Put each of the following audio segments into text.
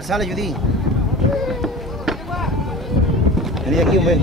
Alzala, Judy. Vení aquí, hombre.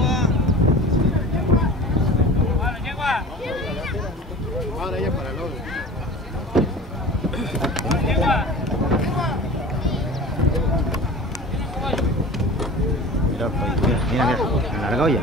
Mira, pues, mira, mira, mira, alargado ya.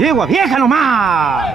¡Yegua vieja nomás!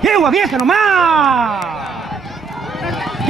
¡Yegua vieja nomás!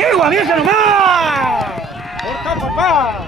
¡Qué guaviesa nomás! ¡Corta, papá!